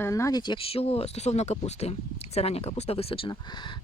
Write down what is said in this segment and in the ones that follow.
Е, Навіть якщо стосовно капусти, це рання капуста висаджена,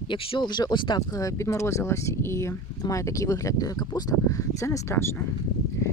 якщо вже ось так е, підморозилась і має такий вигляд е, капуста, це не страшно.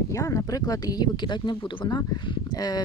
Я, наприклад, її викидати не буду. Вона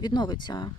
відновиться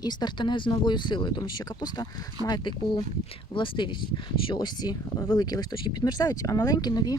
і стартане з новою силою, тому що капуста має таку властивість, що ось ці великі листочки підмерзають, а маленькі нові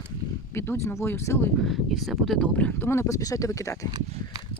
підуть з новою силою і все буде добре. Тому не поспішайте викидати.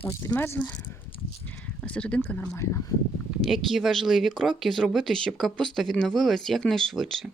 Ось підмерзли, а серединка нормальна. Які важливі кроки зробити, щоб капуста відновилась якнайшвидше?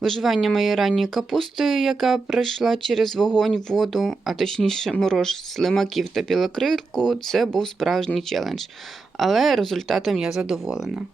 Виживання моєї ранньої капусти, яка пройшла через вогонь, воду, а точніше мороз слимаків та білокрилку, це був справжній челендж. Але результатом я задоволена.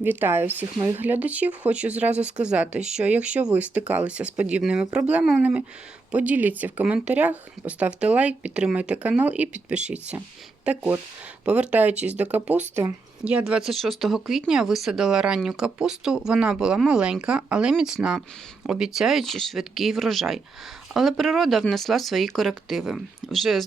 Вітаю всіх моїх глядачів. Хочу зразу сказати, що якщо ви стикалися з подібними проблемами, поділіться в коментарях, поставте лайк, підтримайте канал і підпишіться. Так от, повертаючись до капусти, я 26 квітня висадила ранню капусту. Вона була маленька, але міцна, обіцяючи швидкий врожай. Але природа внесла свої корективи. Вже з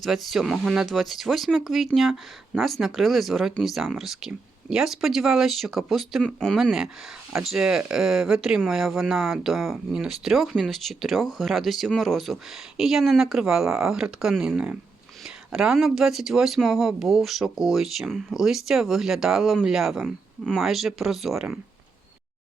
27 на 28 квітня нас накрили зворотні заморозки. Я сподівалася, що капусти у мене, адже е, витримує вона до мінус 3, мінус 4 градусів морозу, і я не накривала агротканиною. Ранок 28-го був шокуючим. Листя виглядало млявим, майже прозорим.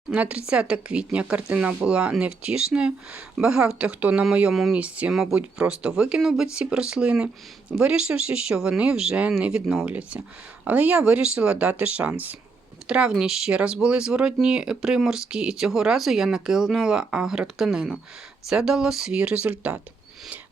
На 30 квітня картина була невтішною. Багато хто на моєму місці, мабуть, просто викинув би ці рослини, вирішивши, що вони вже не відновляться. Але я вирішила дати шанс. В травні ще раз були зворотні приморські, і цього разу я накинула агротканину. Це дало свій результат.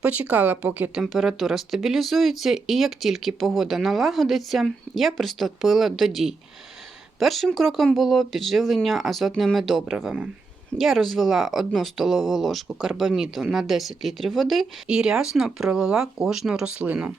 Почекала, поки температура стабілізується, і як тільки погода налагодиться, я приступила до дій. Першим кроком було підживлення азотними добривами. Я розвела одну столову ложку карбаміду на 10 літрів води і рясно пролила кожну рослину.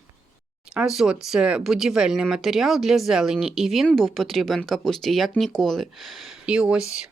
Азот це будівельний матеріал для зелені, і він був потрібен капусті як ніколи. І ось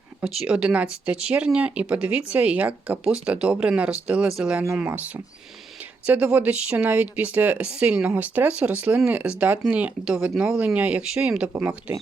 11 червня, і подивіться, як капуста добре наростила зелену масу. Це доводить, що навіть після сильного стресу рослини здатні до відновлення, якщо їм допомогти.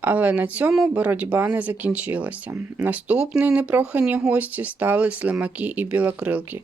Але на цьому боротьба не закінчилася. Наступні непрохані гості стали слимаки і білокрилки.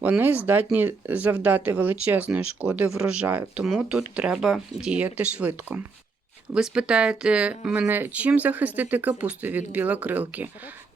Вони здатні завдати величезної шкоди врожаю, тому тут треба діяти швидко. Ви спитаєте мене, чим захистити капусту від білокрилки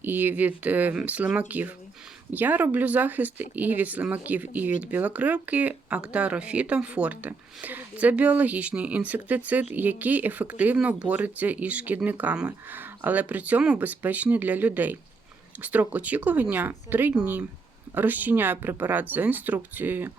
і від е, слимаків? Я роблю захист і від слимаків, і від білокрилки актарофітом форте. Це біологічний інсектицид, який ефективно бореться із шкідниками, але при цьому безпечний для людей. Строк очікування 3 дні. Розчиняю препарат за інструкцією.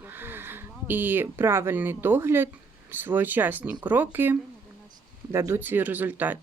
І правильний догляд, своєчасні кроки дадуть свій результат.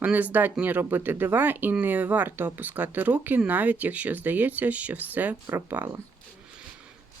Вони здатні робити дива і не варто опускати руки, навіть якщо здається, що все пропало.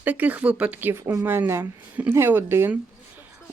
Таких випадків у мене не один.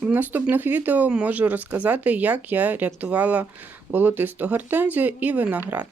В наступних відео можу розказати, як я рятувала волотисту гортензію і виноград.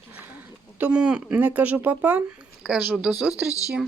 Тому не кажу папа, кажу до зустрічі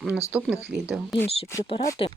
в наступних відео. Інші препарати,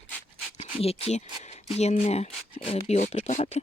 які є не е, біопрепарати,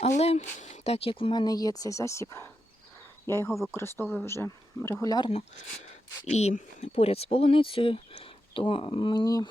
але так як в мене є цей засіб, я його використовую вже регулярно і поряд з полуницею, то мені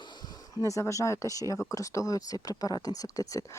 не заважає те, що я використовую цей препарат, інсектицид,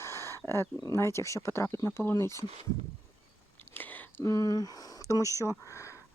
е, навіть якщо потрапить на полуницю. Тому що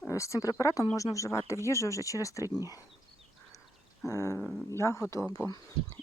е, з цим препаратом можна вживати в їжу вже через три дні. Е, Ягоду або,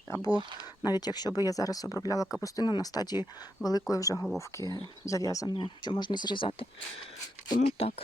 або навіть якщо би я зараз обробляла капустину на стадії великої вже головки зав'язаної, що можна зрізати. Тому так.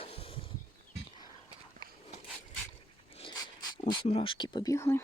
Ось мурашки побігли.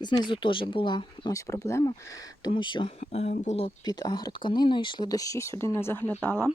Знизу теж була ось проблема, тому що е, було під агротканиною, йшли дощі, сюди не заглядала.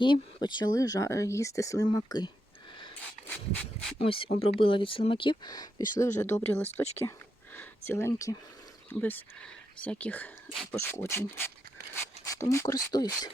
І почали їсти слимаки. Ось обробила від слимаків, пішли вже добрі листочки, ціленькі, без всяких пошкоджень. Тому користуюсь.